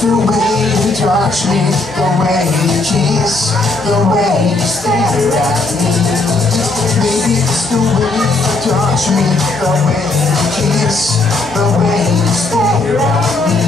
The way you touch me, the way you kiss, the way you stare at me. Baby, it's the way you touch me, the way you kiss, the way you stare at me.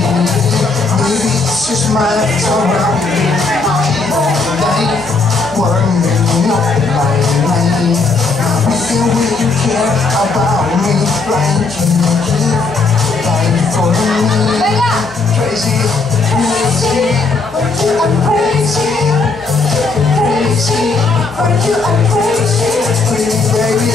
Baby, it's just my surrounding, my life, warming up my life. With the way you care about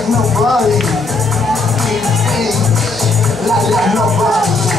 like nobody. Not like nobody.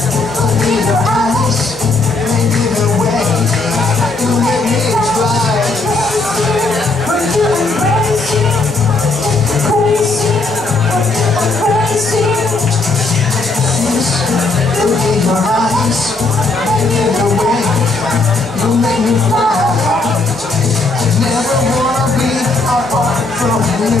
From you.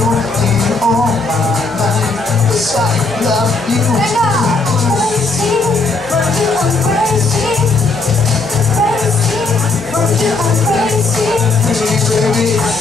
'Cause I love you. Crazy. I'm crazy, crazy. You crazy. You I'm crazy. Crazy. Crazy. crazy.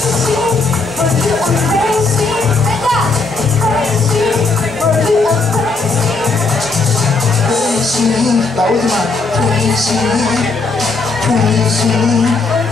Crazy, crazy, crazy.